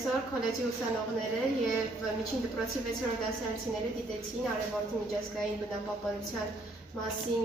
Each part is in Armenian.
այսօր քոլեջի ուսանողները եւ միջին դպրոցի 6-րդ դասարանցիները դիտեցին արևորտի միջազգային բնապահպանության մասին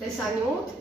տեսանյութ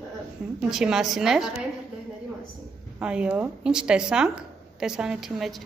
Ինչի մասին էր։ Առեն հրդեհների մասին։ Այո, ինչ տեսանք տեսանյութի մեջ։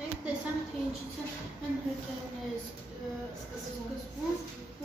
Մենք տեսանք, թե ինչից են հրդեհները սկսվում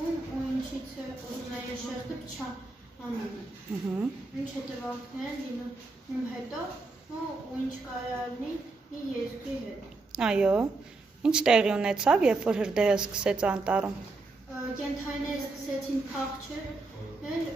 ու ինչից է ուզում շեղտը փչանում։ Ահա։ Ինչ հետևանքներ են լինում հետո ու ինչ կարելի մի երկրի հետ։ Այո։ Ինչ տեղի ունեցավ, երբ որ հրդեհը սկսեց անտառում։ Կենթայինները սկսեցին փախչել,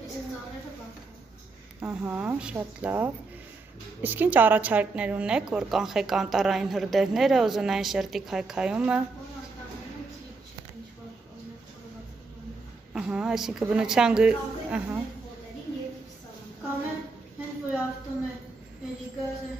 իսկ ծառերը բացել։ Ահա, շատ լավ։ Իսկ ինչ առաջարկներ ունեք, որ կանխեք անտառային հրդեհները, օզոնային շերտի քայքայումը։ Ահա, այսինքն բնության ահա։ Կամ են հենց որ ավտոմետրի գազը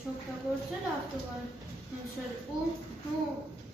չօգտագործել ավտովարը ու ու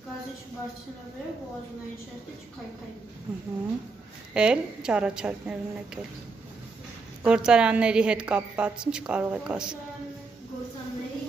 գազի չբարձրացնել ու օզոնային շերտը չքայքայի։ Էլ ինչ առաջարկներ ունեք էլ։ Գործարանների հետ կապված ինչ կարող եք ասել։ Գործանների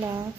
Լավ։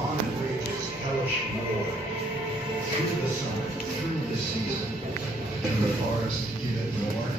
On wages hellish war through the summer, through the season, in the forest to it more.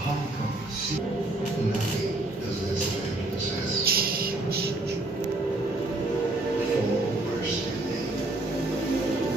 Hong Kong, sea, nothing does this land possess. Bursting in,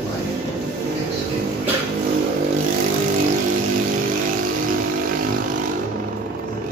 life extinguished.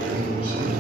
Dreams and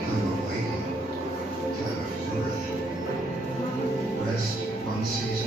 time of waiting, time of worth. Rest one season,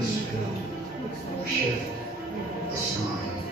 the spill, shift aside.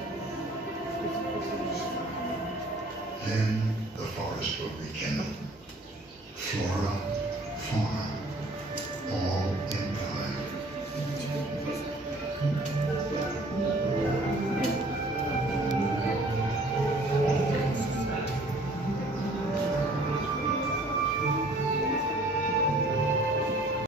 Then the forest will rekindle. Flora